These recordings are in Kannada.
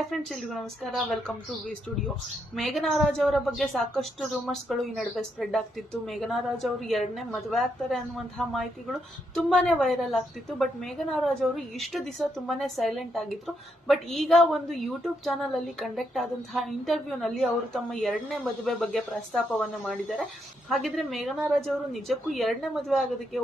ಹಾಯ್ ಫ್ರೆಂಡ್ಸ್ ಎಲ್ರಿಗೂ ನಮಸ್ಕಾರ. ವೆಲ್ಕಮ್ ಟು ವಿ ಸ್ಟುಡಿಯೋ ಮೇಘನಾ ರಾಜ್ ಅವರ ಬಗ್ಗೆ ಸಾಕಷ್ಟು ರೂಮರ್ಸ್ಗಳು ಈ ನಡುವೆ ಸ್ಪ್ರೆಡ್ ಆಗ್ತಿತ್ತು. ಮೇಘನಾ ರಾಜ್ ಅವರು ಎರಡನೇ ಮದುವೆ ಆಗ್ತಾರೆ ಅನ್ನುವಂತಹ ಮಾಹಿತಿಗಳು ತುಂಬಾನೇ ವೈರಲ್ ಆಗ್ತಿತ್ತು. ಬಟ್ ಮೇಘನಾ ರಾಜ್ ಅವರು ಇಷ್ಟು ದಿವಸ ತುಂಬಾನೇ ಸೈಲೆಂಟ್ ಆಗಿದ್ರು. ಬಟ್ ಈಗ ಒಂದು ಯೂಟ್ಯೂಬ್ ಚಾನಲ್ ಅಲ್ಲಿ ಕಂಡಕ್ಟ್ ಆದಂತಹ ಇಂಟರ್ವ್ಯೂನಲ್ಲಿ ಅವರು ತಮ್ಮ ಎರಡನೇ ಮದುವೆ ಬಗ್ಗೆ ಪ್ರಸ್ತಾಪವನ್ನು ಮಾಡಿದ್ದಾರೆ. ಹಾಗಿದ್ರೆ ಮೇಘನಾ ರಾಜ್ ಅವರು ನಿಜಕ್ಕೂ ಎರಡನೇ ಮದುವೆ ಆಗೋದಕ್ಕೆ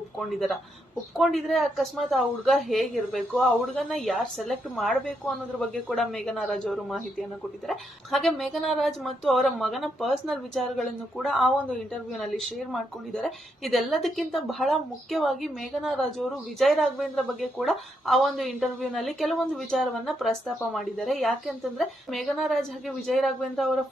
ಒಪ್ಕೊಂಡಿದಾರ ಒಪ್ಕೊಂಡಿದ್ರೆ ಅಕಸ್ಮಾತ್ ಆ ಹುಡುಗ ಹೇಗಿರ್ಬೇಕು? ಆ ಹುಡುಗನ ಯಾರು ಸೆಲೆಕ್ಟ್ ಮಾಡಬೇಕು ಅನ್ನೋದ್ರ ಬಗ್ಗೆ ಕೂಡ ಮೇಘನಾ ರಾಜ್ ಅವರು ಮಾಹಿತಿಯನ್ನು ಕೊಟ್ಟಿದ್ದಾರೆ. ಹಾಗೆ ಮೇಘನಾ ರಾಜ್ ಮತ್ತು ಅವರ ಮಗನ ಪರ್ಸನಲ್ ವಿಚಾರಗಳನ್ನು ಕೂಡ ಆ ಒಂದು ಇಂಟರ್ವ್ಯೂನಲ್ಲಿ ಶೇರ್ ಮಾಡ್ಕೊಂಡಿದ್ದಾರೆ. ಇದೆಲ್ಲದಕ್ಕಿಂತ ಬಹಳ ಮುಖ್ಯವಾಗಿ ಮೇಘನಾ ರಾಜ್ ಅವರು ವಿಜಯ್ ರಾಘವೇಂದ್ರ ಬಗ್ಗೆ ಕೂಡ ಆ ಒಂದು ಇಂಟರ್ವ್ಯೂನಲ್ಲಿ ಕೆಲವೊಂದು ವಿಚಾರವನ್ನ ಪ್ರಸ್ತಾಪ ಮಾಡಿದ್ದಾರೆ. ಯಾಕೆ ಅಂತಂದ್ರೆ ಮೇಘನಾ ರಾಜ್ ಹಾಗೆ ವಿಜಯ್ ರಾಘವೇಂದ್ರ ಅವರ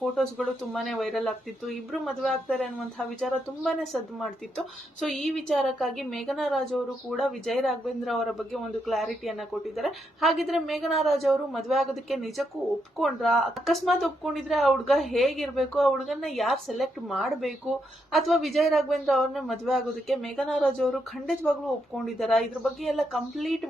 ಫೋಟೋಸ್ಗಳು ತುಂಬಾನೇ ವೈರಲ್ ಆಗ್ತಿತ್ತು. ಇಬ್ರು ಮದುವೆ ಆಗ್ತಾರೆ ಅನ್ನುವಂತಹ ವಿಚಾರ ತುಂಬಾನೇ ಸದ್ದು ಮಾಡ್ತಿತ್ತು. ಸೊ ಈ ವಿಚಾರಕ್ಕಾಗಿ ಮೇಘನಾ ರಾಜ್ ಅವರು ಕೂಡ ವಿಜಯ್ ರಾಘವೇಂದ್ರ ಅವರ ಬಗ್ಗೆ ಒಂದು ಕ್ಲಾರಿಟಿಯನ್ನ ಕೊಟ್ಟಿದ್ದಾರೆ. ಹಾಗಿದ್ರೆ ಮೇಘನಾ ರಾಜ್ ಅವರು ಮದುವೆ ಆಗೋದಕ್ಕೆ ನಿಜಕ್ಕೂ ಒಪ್ಕೊಂಡ್ರ? ಅಕಸ್ಮಾತ್ ಒಪ್ಕೊಂಡಿದ್ರೆ ಆ ಹುಡ್ಗ ಹೇಗಿರ್ಬೇಕು? ಆ ಹುಡುಗನ್ನ ಯಾರು ಸೆಲೆಕ್ಟ್ ಮಾಡಬೇಕು? ಅಥವಾ ವಿಜಯ್ ರಾಘವೇಂದ್ರ ಅವ್ರನ್ನ ಮದುವೆ ಆಗೋದಕ್ಕೆ ಮೇಘನಾ ರಾಜ್ ಅವರು ಖಂಡಿತವಾಗ್ಲೂ ಒಪ್ಕೊಂಡಿದ್ದಾರಾ? ಇದ್ರ ಬಗ್ಗೆ ಎಲ್ಲ ಕಂಪ್ಲೀಟ್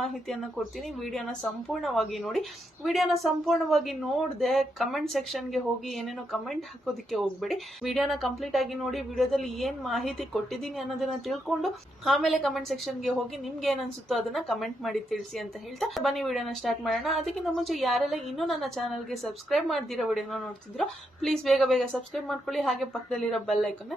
ಮಾಹಿತಿಯನ್ನ ಕೊಡ್ತೀನಿ. ವಿಡಿಯೋನ ಸಂಪೂರ್ಣವಾಗಿ ನೋಡಿ. ವಿಡಿಯೋನ ಸಂಪೂರ್ಣವಾಗಿ ನೋಡದೆ ಕಮೆಂಟ್ ಸೆಕ್ಷನ್ಗೆ ಹೋಗಿ ಏನೇನೋ ಕಮೆಂಟ್ ಹಾಕೋದಕ್ಕೆ ಹೋಗ್ಬೇಡಿ. ವಿಡಿಯೋನ ಕಂಪ್ಲೀಟ್ ಆಗಿ ನೋಡಿ, ವಿಡಿಯೋದಲ್ಲಿ ಏನ್ ಮಾಹಿತಿ ಕೊಟ್ಟಿದ್ದೀನಿ ಅನ್ನೋದನ್ನ ತಿಳ್ಕೊಂಡು ಆಮೇಲೆ ಕಮೆಂಟ್ ಸೆಕ್ಷನ್ಗೆ ಹೋಗಿ ನಿಮ್ಗೆ ಏನ್ ಅನ್ಸುತ್ತೋ ಅದನ್ನ ಕಮೆಂಟ್ ಮಾಡಿ ತಿಳಿಸಿ ಅಂತ ಹೇಳ್ತಾ ಬನ್ನಿ. ವಿಡಿಯೋನ ಸ್ಟಾರ್ಟ್ ಮಾಡೋಣ. ಅದಕ್ಕಿಂತ ಮುಂಚೆ ಯಾರೆಲ್ಲ ಇನ್ನೂ ನನ್ನ ಚಾನಲ್ಗೆ ಸಬ್ಸ್ಕ್ರೈಬ್ ಮಾಡ್ದಿರೋ ವಿಡಿಯೋನ ನೋಡ್ತಿದ್ರು ಪ್ಲೀಸ್ ಬೇಗ ಬೇಗ ಸಬ್ಸ್ಕ್ರೈಬ್ ಮಾಡ್ಕೊಳ್ಳಿ. ಹಾಗೆ ಪಕ್ಕದಲ್ಲಿರೋ ಬೆಲ್ ಐಕನ್ನ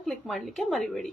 ಕ್ಲಿಕ್ ಮಾಡ್ಲಿಕ್ಕೆ ಮರಿಬೇಡಿ.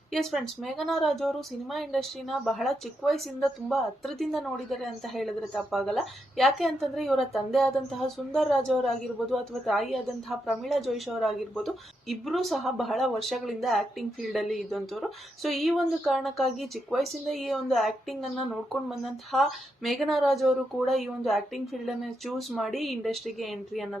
ಎಸ್ ಫ್ರೆಂಡ್ಸ್ ಮೇಘನಾ ರಾಜ್ ಅವರು ಸಿನಿಮಾ ಇಂಡಸ್ಟ್ರಿನ ಬಹಳ ಚಿಕ್ಕ ವಯಸ್ಸಿಂದ ತುಂಬಾ ಹತ್ರದಿಂದ ನೋಡಿದ್ದಾರೆ ಅಂತ ಹೇಳಿದ್ರೆ ತಪ್ಪಾಗಲ್ಲ. ಯಾಕೆ ಅಂತಂದ್ರೆ ಇವರ ತಂದೆ ಆದಂತಹ ಸುಂದರ್ ರಾಜ್ ಅವರಾಗಿರ್ಬೋದು ಅಥವಾ ತಾಯಿ ಆದಂತಹ ಪ್ರಮೀಳಾ ಜೋಯಿಶ್ ಅವರಾಗಿರ್ಬೋದು, ಇಬ್ರು ಸಹ ಬಹಳ ವರ್ಷಗಳಿಂದ ಆಕ್ಟಿಂಗ್ ಫೀಲ್ಡ್ ಅಲ್ಲಿ ಇದ್ದಂಥವ್ರು. ಸೊ ಈ ಒಂದು ಕಾರಣಕ್ಕಾಗಿ ಚಿಕ್ಕ ವಯಸ್ಸಿಂದ ಈ ಒಂದು ಆಕ್ಟಿಂಗ್ ಅನ್ನ ನೋಡ್ಕೊಂಡು ಬಂದಂತಹ ಮೇಘನಾ ರಾಜ್ ಅವರು ಕೂಡ ಈ ಒಂದು ಆಕ್ಟಿಂಗ್ ಫೀಲ್ಡ್ ಅನ್ನ ಚೂಸ್ ಮಾಡಿ ಇಂಡಸ್ಟ್ರಿಗೆ ಎಂಟ್ರಿಯನ್ನ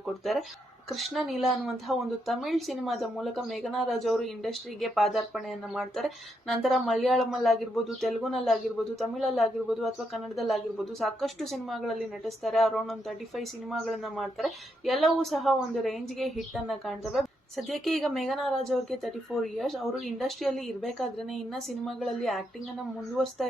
ಕೊಡ್ತಾರೆ. ಕೃಷ್ಣ ನೀಲ ಅನ್ನುವಂತಹ ಒಂದು ತಮಿಳ್ ಸಿನಿಮಾದ ಮೂಲಕ ಮೇಘನಾ ರಾಜ್ ಅವರು ಇಂಡಸ್ಟ್ರಿಗೆ ಪಾದಾರ್ಪಣೆಯನ್ನು ಮಾಡ್ತಾರೆ. ನಂತರ ಮಲಯಾಳಮಲ್ಲಾಗಿರ್ಬೋದು, ತೆಲುಗುನಲ್ಲಾಗಿರ್ಬೋದು, ತಮಿಳಲ್ಲಾಗಿರ್ಬೋದು ಅಥವಾ ಕನ್ನಡದಲ್ಲಾಗಿರ್ಬೋದು ಸಾಕಷ್ಟು ಸಿನಿಮಾಗಳಲ್ಲಿ ನಟಿಸ್ತಾರೆ. ಅರೌಂಡ್ ಒಂದು ತರ್ಟಿ ಫೈವ್ ಸಿನಿಮಾಗಳನ್ನು ಮಾಡ್ತಾರೆ. ಎಲ್ಲವೂ ಸಹ ಒಂದು ರೇಂಜ್ಗೆ ಹಿಟ್ಟನ್ನು ಕಾಣ್ತವೆ. ಸದ್ಯಕ್ಕೆ ಈಗ ಮೇಘನಾ ರಾಜ್ ಅವ್ರಿಗೆ ತರ್ಟಿ ಫೋರ್ ಇಯರ್ಸ್ ಅವರು ಇಂಡಸ್ಟ್ರಿಯಲ್ಲಿ ಇರಬೇಕಾದ್ರೇ ಇನ್ನ ಸಿನಿಮಾಗಳಲ್ಲಿ ಆಕ್ಟಿಂಗ್ ಅನ್ನ ಮುಂದುವರಿಸ್ತಾ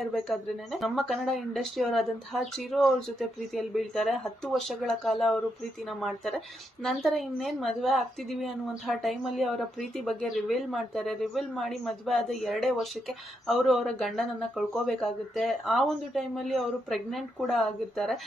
ಇರಬೇಕಾದ್ರೇನೆ, ನಮ್ಮ ಕನ್ನಡ ಇಂಡಸ್ಟ್ರಿ ಅವರಾದಂತಹ ಚಿರು ಅವ್ರ ಜೊತೆ ಪ್ರೀತಿಯಲ್ಲಿ ಬೀಳ್ತಾರೆ. ಹತ್ತು ವರ್ಷಗಳ ಕಾಲ ಅವರು ಪ್ರೀತಿನ ಮಾಡ್ತಾರೆ. ನಂತರ ಇನ್ನೇನ್ ಮದುವೆ ಆಗ್ತಿದೀವಿ ಅನ್ನುವಂತಹ ಟೈಮಲ್ಲಿ ಅವರ ಪ್ರೀತಿ ಬಗ್ಗೆ ರಿವೀಲ್ ಮಾಡ್ತಾರೆ. ರಿವೀಲ್ ಮಾಡಿ ಮದುವೆ ಆದ ಎರಡೇ ವರ್ಷಕ್ಕೆ ಅವರು ಅವರ ಗಂಡನನ್ನ ಕಳ್ಕೋಬೇಕಾಗುತ್ತೆ. ಆ ಒಂದು ಟೈಮಲ್ಲಿ ಅವರು ಪ್ರೆಗ್ನೆಂಟ್ ಕೂಡ ಆಗಿರ್ತಾರೆ.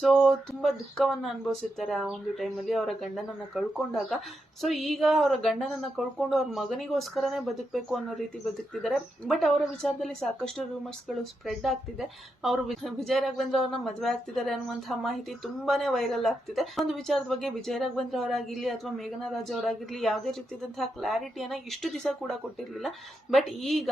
ಸೊ ತುಂಬಾ ದುಃಖವನ್ನ ಅನುಭವಿಸುತ್ತಾರೆ ಆ ಒಂದು ಟೈಮಲ್ಲಿ ಅವರ ಗಂಡನನ್ನ ಕಳ್ಕೊಂಡಾಗ. ಸೊ ಈಗ ಅವರ ಗಂಡನನ್ನ ಕಳ್ಕೊಂಡು ಅವ್ರ ಮಗನಿಗೋಸ್ಕರನೇ ಬದುಕಬೇಕು ಅನ್ನೋ ರೀತಿ ಬದುಕ್ತಿದ್ದಾರೆ. ಬಟ್ ಅವರ ವಿಚಾರದಲ್ಲಿ ಸಾಕಷ್ಟು ರೂಮರ್ಸ್ಗಳು ಸ್ಪ್ರೆಡ್ ಆಗ್ತಿದೆ. ಅವರು ವಿಜಯ ರಾಘವೇಂದ್ರ ಅವ್ರನ್ನ ಮದುವೆ ಆಗ್ತಿದ್ದಾರೆ ಅನ್ನುವಂತಹ ಮಾಹಿತಿ ತುಂಬಾನೇ ವೈರಲ್ ಆಗ್ತಿದೆ. ಒಂದು ವಿಚಾರದ ಬಗ್ಗೆ ವಿಜಯ ರಾಘವೇಂದ್ರ ಅವರಾಗಿರ್ಲಿ ಅಥವಾ ಮೇಘನಾ ರಾಜ್ ಅವರಾಗಿರ್ಲಿ ಯಾವುದೇ ರೀತಿಯಾದಂತಹ ಕ್ಲಾರಿಟಿಯನ್ನ ಇಷ್ಟು ದಿವಸ ಕೂಡ ಕೊಟ್ಟಿರ್ಲಿಲ್ಲ. ಬಟ್ ಈಗ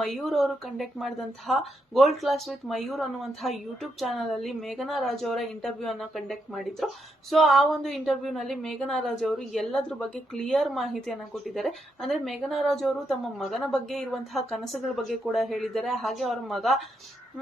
ಮಯೂರ್ ಅವರು ಕಂಡಕ್ಟ್ ಮಾಡಿದಂತಹ ಗೋಲ್ಡ್ ಕ್ಲಾಸ್ ವಿತ್ ಮಯೂರ್ ಅನ್ನುವಂತಹ ಯೂಟ್ಯೂಬ್ ಚಾನಲ್ ಅಲ್ಲಿ ಮೇಘನಾ ರಾಜ್ ಅವರ ಇಂಟರ್ವ್ಯೂ ಅನ್ನ ಕಂಡಕ್ಟ್ ಮಾಡಿದ್ರು. ಸೊ ಆ ಒಂದು ಇಂಟರ್ವ್ಯೂ ನಲ್ಲಿ ಮೇಘನಾ ರಾಜ್ ಅವರು ಎಲ್ಲದ್ರ ಬಗ್ಗೆ ಕ್ಲಿಯರ್ ಮಾಹಿತಿಯನ್ನ ಕೊಟ್ಟಿದ್ದಾರೆ. ಅಂದ್ರೆ ಮೇಘನಾ ರಾಜ್ ಅವರು ತಮ್ಮ ಮಗನ ಬಗ್ಗೆ ಇರುವಂತಹ ಕನಸುಗಳ ಬಗ್ಗೆ ಕೂಡ ಹೇಳಿದ್ದಾರೆ. ಹಾಗೆ ಅವರ ಮಗ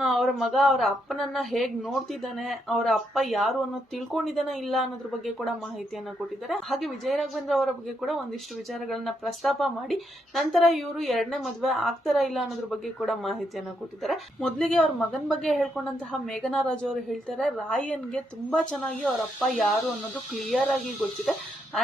ಅವರ ಮಗ ಅವರ ಅಪ್ಪನನ್ನ ಹೇಗ್ ನೋಡ್ತಿದ್ದಾನೆ, ಅವರ ಅಪ್ಪ ಯಾರು ಅನ್ನೋದು ತಿಳ್ಕೊಂಡಿದ್ದಾನೆ ಇಲ್ಲ ಅನ್ನೋದ್ರ ಬಗ್ಗೆ ಕೂಡ ಮಾಹಿತಿಯನ್ನ ಕೊಟ್ಟಿದ್ದಾರೆ. ಹಾಗೆ ವಿಜಯ ರಾಘವೇಂದ್ರ ಅವರ ಬಗ್ಗೆ ಕೂಡ ಒಂದಿಷ್ಟು ವಿಚಾರಗಳನ್ನ ಪ್ರಸ್ತಾಪ ಮಾಡಿ, ನಂತರ ಇವರು ಎರಡನೇ ಮದುವೆ ಆಗ್ತಾರ ಇಲ್ಲ ಅನ್ನೋದ್ರ ಬಗ್ಗೆ ಕೂಡ ಮಾಹಿತಿಯನ್ನ ಕೊಟ್ಟಿದ್ದಾರೆ. ಮೊದಲಿಗೆ ಅವ್ರ ಮಗನ ಬಗ್ಗೆ ಹೇಳ್ಕೊಂಡಂತಹ ಮೇಘನಾ ರಾಜ್ ಅವರು ಹೇಳ್ತಾರೆ, ರಾಯನ್ಗೆ ತುಂಬಾ ಚೆನ್ನಾಗಿ ಅವರ ಅಪ್ಪ ಯಾರು ಅನ್ನೋದು ಕ್ಲಿಯರ್ ಆಗಿ ಗೊತ್ತಿದೆ.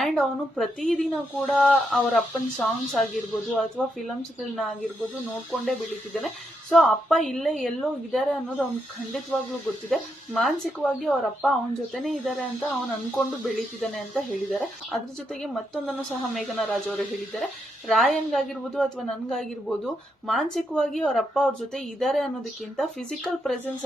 ಅಂಡ್ ಅವನು ಪ್ರತಿದಿನ ಕೂಡ ಅವರ ಅಪ್ಪನ ಸಾಂಗ್ಸ್ ಆಗಿರ್ಬೋದು ಅಥವಾ ಫಿಲಮ್ಸ್ಗಳನ್ನ ಆಗಿರ್ಬೋದು ನೋಡ್ಕೊಂಡೇ ಬೆಳೀತಿದ್ದಾನೆ. ಸೊ ಅಪ್ಪ ಇಲ್ಲೇ ಎಲ್ಲೋ ಇದ್ದಾರೆ ಅನ್ನೋದು ಅವ್ನು ಖಂಡಿತವಾಗ್ಲೂ ಗೊತ್ತಿದೆ. ಮಾನಸಿಕವಾಗಿ ಅವ್ರ ಅಪ್ಪ ಅವನ ಜೊತೆನೇ ಇದ್ದಾರೆ ಅಂತ ಅವನು ಅನ್ಕೊಂಡು ಬೆಳೀತಿದ್ದಾನೆ ಅಂತ ಹೇಳಿದ್ದಾರೆ. ಅದ್ರ ಜೊತೆಗೆ ಮತ್ತೊಂದನ್ನು ಸಹ ಮೇಘನಾ ರಾಜ್ ಅವರು ಹೇಳಿದ್ದಾರೆ. ರಾಯನ್ಗಾಗಿರ್ಬೋದು ಅಥವಾ ನನ್ಗಾಗಿರ್ಬೋದು, ಮಾನಸಿಕವಾಗಿ ಅವ್ರ ಅಪ್ಪ ಅವ್ರ ಜೊತೆ ಇದ್ದಾರೆ ಅನ್ನೋದಕ್ಕಿಂತ ಫಿಸಿಕಲ್ ಪ್ರೆಸೆನ್ಸ್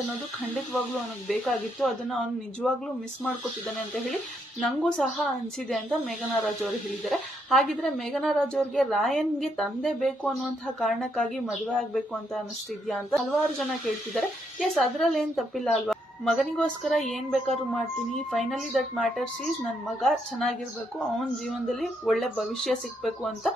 ಅನ್ನೋದು ಖಂಡಿತವಾಗ್ಲೂ ಅವನಿಗೆ ಬೇಕಾಗಿತ್ತು. ಅದನ್ನ ಅವನು ನಿಜವಾಗ್ಲೂ ಮಿಸ್ ಮಾಡ್ಕೊತಿದ್ದಾನೆ ಅಂತ ಹೇಳಿ ನಂಗೂ ಸಹ ಅನ್ಸಿದೆ ಅಂತ ಮೇಘನಾ ರಾಜ್ ಅವರು ಹೇಳಿದ್ದಾರೆ. ಹಾಗಿದ್ರೆ ಮೇಘನಾ ರಾಜ್ ಅವ್ರಿಗೆ ರಾಯನ್ಗೆ ತಂದೆ ಬೇಕು ಅನ್ನುವಂತಹ ಕಾರಣಕ್ಕಾಗಿ ಮದುವೆ ಆಗ್ಬೇಕು ಅಂತ ಅನಿಸ್ತಿದ್ಯಾ ಅಂತ ಹಲವಾರು ಜನ ಕೇಳ್ತಿದ್ದಾರೆ. ಎಸ್ ಅದ್ರಲ್ಲಿ ಏನ್ ತಪ್ಪಿಲ್ಲ ಅಲ್ವಾ? ಮಗನಿಗೋಸ್ಕರ ಏನ್ ಬೇಕಾದ್ರೂ ಮಾಡ್ತೀನಿ. ಫೈನಲಿ ದಟ್ ಮ್ಯಾಟರ್ಸ್ ಈಸ್ ನನ್ನ ಮಗ ಚೆನ್ನಾಗಿರ್ಬೇಕು. ಅವನ ಜೀವನದಲ್ಲಿ ಒಳ್ಳೆ ಭವಿಷ್ಯ ಸಿಗ್ಬೇಕು ಅಂತ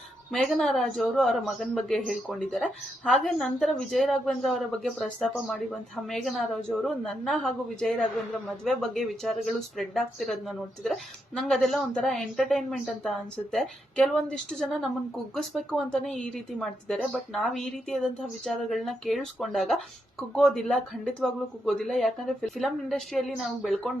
ಮೇಘನಾ ರಾಜ್ ಅವರು ಅವರ ಮಗನ ಬಗ್ಗೆ ಹೇಳ್ಕೊಂಡಿದ್ದಾರೆ. ಹಾಗೆ ನಂತರ ವಿಜಯ ರಾಘವೇಂದ್ರ ಅವರ ಬಗ್ಗೆ ಪ್ರಸ್ತಾಪ ಮಾಡಿರುವಂತಹ ಮೇಘನಾ ರಾಜ್ ಅವರು ನನ್ನ ಹಾಗೂ ವಿಜಯ ರಾಘವೇಂದ್ರ ಮದುವೆ ಬಗ್ಗೆ ವಿಚಾರಗಳು ಸ್ಪ್ರೆಡ್ ಆಗ್ತಿರೋದನ್ನ ನೋಡ್ತಿದ್ರೆ ನಂಗೆ ಅದೆಲ್ಲ ಒಂಥರ ಎಂಟರ್ಟೈನ್ಮೆಂಟ್ ಅಂತ ಅನ್ಸುತ್ತೆ. ಕೆಲವೊಂದಿಷ್ಟು ಜನ ನಮ್ಮನ್ನು ಕುಗ್ಗಿಸ್ಬೇಕು ಅಂತಾನೆ ಈ ರೀತಿ ಮಾಡ್ತಿದ್ದಾರೆ. ಬಟ್ ನಾವು ಈ ರೀತಿಯಾದಂತಹ ವಿಚಾರಗಳನ್ನ ಕೇಳಿಸ್ಕೊಂಡಾಗ ಕುಗ್ಗೋದಿಲ್ಲ, ಖಂಡಿತವಾಗ್ಲೂ ಕುಗ್ಗೋದಿಲ್ಲ. ಯಾಕಂದ್ರೆ ಫಿಲಂ ಇಂಡಸ್ಟ್ರಿಯಲ್ಲಿ ನಾವು ಬೆಳ್ಕೊಂಡು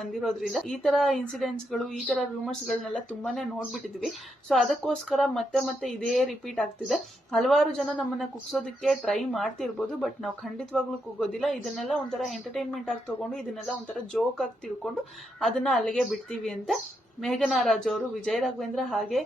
ಬಂದಿರೋದ್ರಿಂದ ಈ ತರ ಇನ್ಸಿಡೆಂಟ್ಸ್ಗಳು ಈ ತರ ರೂಮರ್ಸ್ಗಳನ್ನೆಲ್ಲ ತುಂಬಾನೇ ನೋಡ್ಬಿಟ್ಟಿದ್ವಿ. ಸೊ ಅದಕ್ಕೋಸ್ಕರ ಮತ್ತೆ ಮತ್ತೆ ಇದೇ ರಿಪೀಟ್ ಆಗ್ತಿದೆ. ಹಲವಾರು ಜನ ನಮ್ಮನ್ನ ಕುಗ್ಸೋದಕ್ಕೆ ಟ್ರೈ ಮಾಡ್ತಿರ್ಬೋದು ಬಟ್ ನಾವು ಖಂಡಿತವಾಗ್ಲೂ ಕುಗ್ಗೋದಿಲ್ಲ. ಇದನ್ನೆಲ್ಲ ಒಂಥರ ಎಂಟರ್ಟೈನ್ಮೆಂಟ್ ಆಗಿ ತಗೊಂಡು, ಇದನ್ನೆಲ್ಲ ಒಂಥರ ಜೋಕ್ ಆಗಿ ತಿಳ್ಕೊಂಡು ಅದನ್ನ ಅಲ್ಲಿಗೆ ಬಿಡ್ತೀವಿ ಅಂತ ಮೇಘನಾ ರಾಜ್ ಅವರು, ವಿಜಯ ರಾಘವೇಂದ್ರ ಹಾಗೆ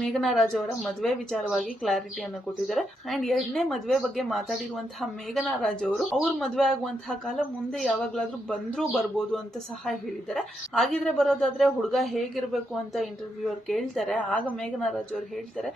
ಮೇಘನಾ ರಾಜ್ ಅವರ ಮದುವೆ ವಿಚಾರವಾಗಿ ಕ್ಲಾರಿಟಿಯನ್ನು ಕೊಟ್ಟಿದ್ದಾರೆ. ಅಂಡ್ ಎರಡನೇ ಮದುವೆ ಬಗ್ಗೆ ಮಾತಾಡಿರುವಂತಹ ಮೇಘನಾ ರಾಜ್ ಅವರು, ಅವ್ರ ಮದುವೆ ಆಗುವಂತಹ ಕಾಲ ಮುಂದೆ ಯಾವಾಗ್ಲಾದ್ರೂ ಬಂದ್ರೂ ಬರ್ಬೋದು ಅಂತ ಸಹ ಹೇಳಿದ್ದಾರೆ. ಹಾಗಿದ್ರೆ ಬರೋದಾದ್ರೆ ಹುಡುಗ ಹೇಗಿರ್ಬೇಕು ಅಂತ ಇಂಟರ್ವ್ಯೂ ಅವ್ರು ಕೇಳ್ತಾರೆ. ಆಗ ಮೇಘನಾ ರಾಜ್ ಅವ್ರು ಹೇಳ್ತಾರೆ,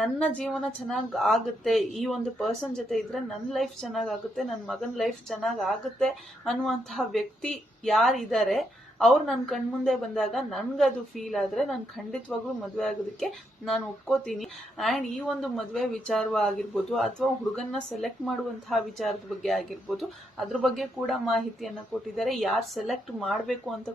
ನನ್ನ ಜೀವನ ಚೆನ್ನಾಗ್ ಆಗುತ್ತೆ. ಈ ಒಂದು ಪರ್ಸನ್ ಜೊತೆ ಇದ್ರೆ ನನ್ನ ಲೈಫ್ ಚೆನ್ನಾಗಾಗುತ್ತೆ ನನ್ನ ಮಗನ ಲೈಫ್ ಚೆನ್ನಾಗಿ ಆಗುತ್ತೆ ಅನ್ನುವಂತಹ ವ್ಯಕ್ತಿ ಯಾರಿದ್ದಾರೆ ಅವ್ರು ನನ್ನ ಕಣ್ಮುಂದೆ ಬಂದಾಗ ನನ್ಗದು ಫೀಲ್ ಆದರೆ ನಾನು ಖಂಡಿತವಾಗ್ಲೂ ಮದುವೆ ಆಗೋದಕ್ಕೆ ನಾನು ಒಪ್ಕೋತೀನಿ. ಆ್ಯಂಡ್ ಈ ಒಂದು ಮದುವೆ ವಿಚಾರವಾಗಿರ್ಬೋದು ಅಥವಾ ಹುಡುಗನ್ನ ಸೆಲೆಕ್ಟ್ ಮಾಡುವಂತಹ ವಿಚಾರದ ಬಗ್ಗೆ ಆಗಿರ್ಬೋದು, ಅದ್ರ ಬಗ್ಗೆ ಕೂಡ ಮಾಹಿತಿಯನ್ನು ಕೊಟ್ಟಿದ್ದಾರೆ. ಯಾರು ಸೆಲೆಕ್ಟ್ ಮಾಡಬೇಕು ಅಂತ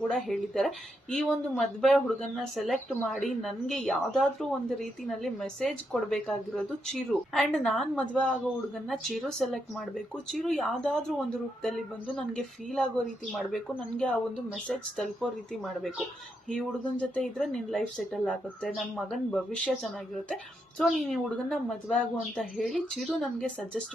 ಕೂಡ ಹೇಳಿದ್ದಾರೆ. ಈ ಒಂದು ಮದುವೆ ಹುಡುಗನ್ನ ಸೆಲೆಕ್ಟ್ ಮಾಡಿ ನನಗೆ ಯಾವುದಾದ್ರೂ ಒಂದು ರೀತಿನಲ್ಲಿ ಮೆಸೇಜ್ ಕೊಡಬೇಕಾಗಿರೋದು ಚಿರು. ಆ್ಯಂಡ್ ನಾನು ಮದುವೆ ಆಗೋ ಹುಡುಗನ್ನ ಚಿರು ಸೆಲೆಕ್ಟ್ ಮಾಡಬೇಕು. ಚಿರು ಯಾವುದಾದ್ರೂ ಒಂದು ರೂಪದಲ್ಲಿ ಬಂದು ನನಗೆ ಫೀಲ್ ಆಗೋ ರೀತಿ ಮಾಡಬೇಕು. ನನಗೆ ಆ ಒಂದು ಮೆಸೇಜ್ ತಲುಪೋ ರೀತಿ ಮಾಡಬೇಕು. ಈ ಹುಡುಗನ ಜೊತೆ ಇದ್ದರೆ ನಿನ್ನ ಲೈಫ್ ಸೆಟಲ್ ಆಗುತ್ತೆ ನನ್ನ ಮಗನ ಭವಿಷ್ಯ ಚೆನ್ನಾಗಿರುತ್ತೆ. ಸೊ ನೀನು ಈ ಹುಡುಗನ ಮದುವೆ ಆಗು ಅಂತ ಹೇಳಿ ಚಿರು ನನಗೆ ಸಜೆಸ್ಟ್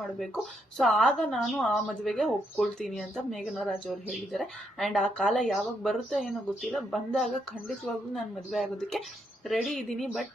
ಮಾಡಬೇಕು. ಸೊ ಆಗ ನಾನು ಆ ಮದುವೆಗೆ ಒಪ್ಕೊಳ್ತೀನಿ ಅಂತ ಮೇಘನರಾಜ್ ಅವ್ರು ಹೇಳಿದ್ದಾರೆ. ಆ್ಯಂಡ್ ಆ ಕಾಲ ಯಾವಾಗ ಬರುತ್ತೋ ಏನೋ ಗೊತ್ತಿಲ್ಲ. ಬಂದಾಗ ಖಂಡಿತವಾಗ್ಲೂ ನಾನು ಮದುವೆ ಆಗೋದಕ್ಕೆ ರೆಡಿ ಇದ್ದೀನಿ ಬಟ್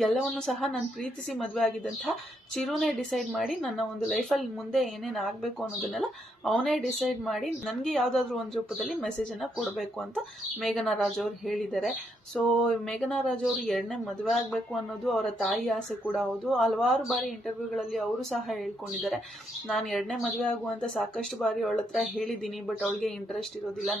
ಎಲ್ಲವನ್ನು ಸಹ ನಾನು ಪ್ರೀತಿಸಿ ಮದುವೆ ಆಗಿದ್ದಂತಹ ಚಿರುನೇ ಡಿಸೈಡ್ ಮಾಡಿ ನನ್ನ ಒಂದು ಲೈಫಲ್ಲಿ ಮುಂದೆ ಏನೇನು ಆಗಬೇಕು ಅನ್ನೋದನ್ನೆಲ್ಲ ಅವನೇ ಡಿಸೈಡ್ ಮಾಡಿ ನನಗೆ ಯಾವುದಾದ್ರೂ ಒಂದು ರೂಪದಲ್ಲಿ ಮೆಸೇಜನ್ನು ಕೊಡಬೇಕು ಅಂತ ಮೇಘನಾ ರಾಜ್ ಅವರು ಹೇಳಿದ್ದಾರೆ. ಸೊ ಮೇಘನಾ ರಾಜ್ ಅವರು ಎರಡನೇ ಮದುವೆ ಆಗಬೇಕು ಅನ್ನೋದು ಅವರ ತಾಯಿ ಆಸೆ ಕೂಡ ಹೌದು. ಹಲವಾರು ಬಾರಿ ಇಂಟರ್ವ್ಯೂಗಳಲ್ಲಿ ಅವರು ಸಹ ಹೇಳ್ಕೊಂಡಿದ್ದಾರೆ. ನಾನು ಎರಡನೇ ಮದುವೆ ಆಗುವಂತ ಸಾಕಷ್ಟು ಬಾರಿ ಅವಳ ಹತ್ರ ಹೇಳಿದ್ದೀನಿ ಬಟ್ ಅವಳಿಗೆ ಇಂಟ್ರೆಸ್ಟ್ ಇರೋದಿಲ್ಲ.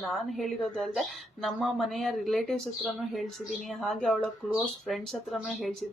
ನಾನು ಹೇಳಿರೋದಲ್ಲದೆ ನಮ್ಮ ಮನೆಯ ರಿಲೇಟಿವ್ಸ್ ಹತ್ರನೂ ಹೇಳಿಸಿದ್ದೀನಿ. ಹಾಗೆ ಅವಳ ಕ್ಲೋಸ್ ಫ್ರೆಂಡ್ಸ್ ಹತ್ರನೂ ಹೇಳ್ಸಿದ್ದೀನಿ.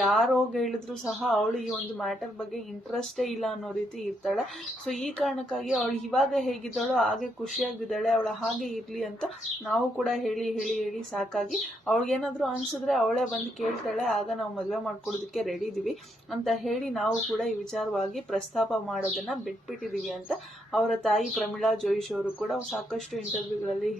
ಯಾರು ಯಾರೋಗ ಹೇಳಿದ್ರು ಸಹ ಅವಳು ಈ ಒಂದು ಮ್ಯಾಟರ್ ಬಗ್ಗೆ ಇಂಟ್ರೆಸ್ಟೇ ಇಲ್ಲ ಅನ್ನೋ ರೀತಿ ಇರ್ತಾಳೆ. ಸೊ ಈ ಕಾರಣಕ್ಕಾಗಿ ಅವಳು ಇವಾಗ ಹೇಗಿದ್ದಾಳೋ ಹಾಗೆ ಖುಷಿಯಾಗಿದ್ದಾಳೆ, ಅವಳು ಹಾಗೆ ಇರಲಿ ಅಂತ ನಾವು ಕೂಡ ಹೇಳಿ ಹೇಳಿ ಹೇಳಿ ಸಾಕಾಗಿ ಅವಳಿಗೇನಾದರೂ ಅನ್ಸಿದ್ರೆ ಅವಳೇ ಬಂದು ಕೇಳ್ತಾಳೆ, ಆಗ ನಾವು ಮದುವೆ ಮಾಡ್ಕೊಡೋದಕ್ಕೆ ರೆಡಿ ಇದೀವಿ ಅಂತ ಹೇಳಿ ನಾವು ಕೂಡ ಈ ವಿಚಾರವಾಗಿ ಪ್ರಸ್ತಾಪ ಮಾಡೋದನ್ನ ಬಿಟ್ಬಿಟ್ಟಿದ್ದೀವಿ ಅಂತ ಅವರ ತಾಯಿ ಪ್ರಮೀಳಾ ಜೋಯಿಶ್ ಅವರು ಕೂಡ ಸಾಕಷ್ಟು ಇಂಟರ್ವ್ಯೂಗಳಲ್ಲಿ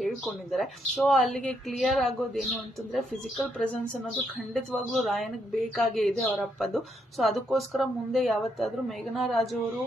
ಹೇಳ್ಕೊಂಡಿದ್ದಾರೆ. ಸೊ ಅಲ್ಲಿಗೆ ಕ್ಲಿಯರ್ ಆಗೋದೇನು ಅಂತಂದ್ರೆ ಫಿಸಿಕಲ್ ಪ್ರೆಸೆನ್ಸ್ ಅನ್ನೋದು ಖಂಡಿತವಾಗ್ಲೂ ರಾಯನಿಗೆ ಬೇಕಾಗೇ ಇದೆ ಅವರಪ್ಪದು ಸೊ ಅದಕ್ಕೋಸ್ಕರ ಮುಂದೆ ಯಾವತ್ತಾದರೂ ಮೇಘನಾ ರಾಜವರು ಅವರು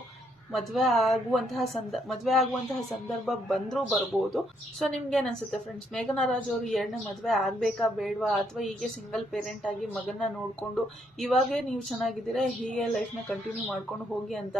ಮದುವೆ ಆಗುವಂತಹ ಸಂದ, ಮದುವೆ ಆಗುವಂತಹ ಸಂದರ್ಭ ಬಂದರೂ ಬರ್ಬೋದು. ಸೊ ನಿಮ್ಗೆ ಅನ್ಸುತ್ತೆ ಫ್ರೆಂಡ್ಸ್ ಮೇಘನಾ ರಾಜ್ ಅವರು ಎರಡನೇ ಮದುವೆ ಆಗಬೇಕಾ, ಬೇಡವಾ? ಅಥವಾ ಹೀಗೆ ಸಿಂಗಲ್ ಪೇರೆಂಟ್ ಆಗಿ ಮಗನ್ನ ನೋಡಿಕೊಂಡು ಇವಾಗೇ ನೀವು ಚೆನ್ನಾಗಿದ್ದೀರಾ, ಹೀಗೆ ಲೈಫ್ನ ಕಂಟಿನ್ಯೂ ಮಾಡ್ಕೊಂಡು ಹೋಗಿ ಅಂತ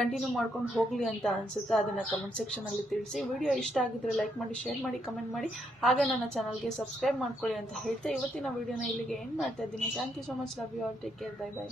ಕಂಟಿನ್ಯೂ ಮಾಡ್ಕೊಂಡು ಹೋಗ್ಲಿ ಅಂತ ಅನ್ಸುತ್ತೆ, ಅದನ್ನ ಕಮೆಂಟ್ ಸೆಕ್ಷನ್ ಅಲ್ಲಿ ತಿಳಿಸಿ. ವಿಡಿಯೋ ಇಷ್ಟ ಆಗಿದ್ರೆ ಲೈಕ್ ಮಾಡಿ ಶೇರ್ ಮಾಡಿ ಕಮೆಂಟ್ ಮಾಡಿ. ಹಾಗೆ ನನ್ನ ಚಾನಲ್ಗೆ ಸಬ್ಸ್ಕ್ರೈಬ್ ಮಾಡ್ಕೊಳ್ಳಿ ಅಂತ ಹೇಳ್ತಾ ಇವತ್ತಿನ ವಿಡಿಯೋನ ಇಲ್ಲಿಗೆ ಎಂಡ್ ಮಾಡ್ತಾ ಇದ್ದೀನಿ. Thank you so much love you all take care bye bye